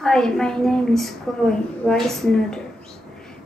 Hi, my name is Chloe. Rice noodles.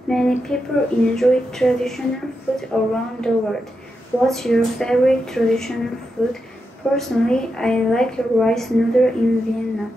Many people enjoy traditional food around the world. What's your favorite traditional food? Personally, I like rice noodle in Vietnam.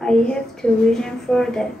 I have two reasons for that.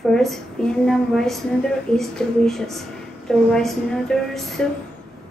First, Vietnam rice noodle is delicious. The rice noodle soup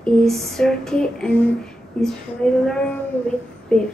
is salty and is flavored with beef,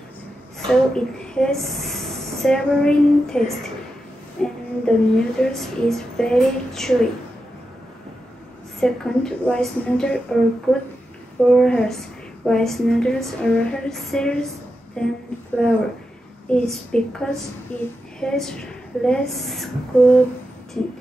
so it has savory taste, and the noodles is very chewy. Second, rice noodles are good for health. Rice noodles are healthier than flour. It's because it has less gluten,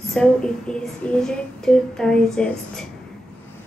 so it is easy to digest.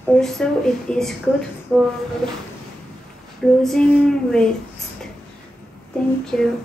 Also, it is good for losing weight. Thank you.